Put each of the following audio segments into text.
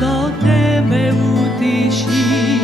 до тебе у тиші,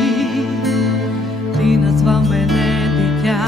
ти назвав мене дитя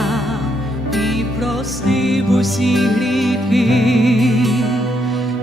і простив усі гріхи,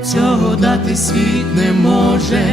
цього дати світ не може,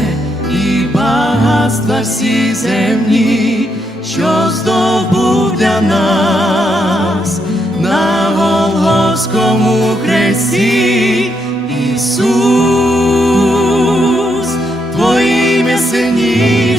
і багатства всі земні, що здобув для нас на Голгофському хресті.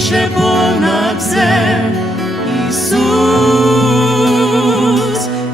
Сильніше понад все. Ісус,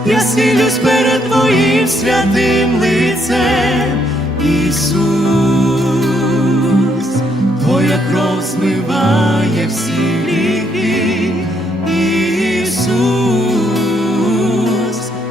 я схилюсь перед Твоїм святим лицем. Ісус, Твоя кров змиває всі гріхи. Ісус,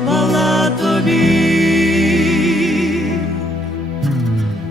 хвала Тобі.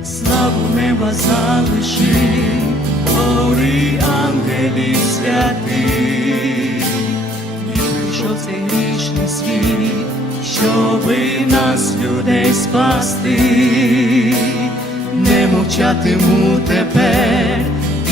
Славу неба залиши, гори ангелів святих, прийшов цей грішний світ, щоби нас, людей, спасти, не мовчатиму тепер,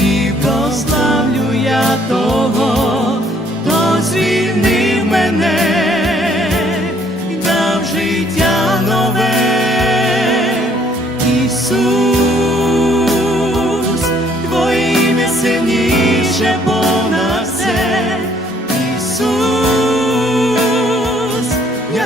і прославлю я того, хто звільнив мене,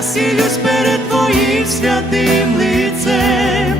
я сілюсь перед Твоїм святим лицем.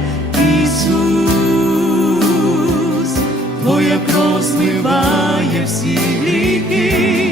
Ісус, Твоя кров змиває всі гріхи.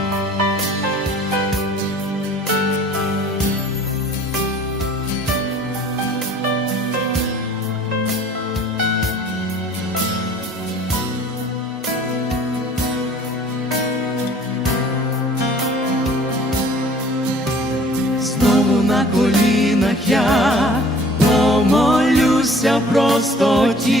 Знову на колінах я помолюся в простоті,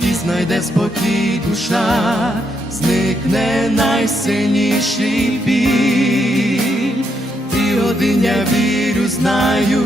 і знайде спокій душа, зникне найсильніший біль. Ти один я вірю, знаю,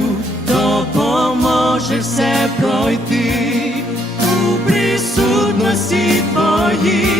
допоможе все пройти у присутності твоїй,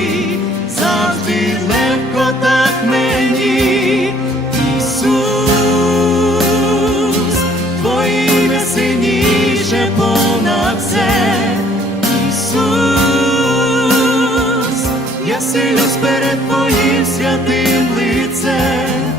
Твоїм святим лицем.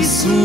Ісус,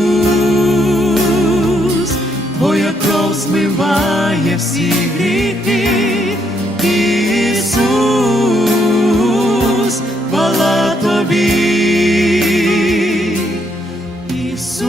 Твоя кров змиває всі гріхи. Ісус, хвала Тобі. Ісус,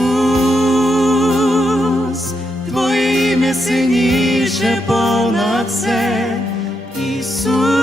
Твоє ім'я сильніше понад все. Ісус,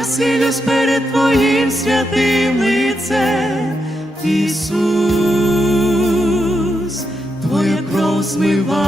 я схилюсь перед Твоїм святим лицем. Ісус, Твоя кров змиває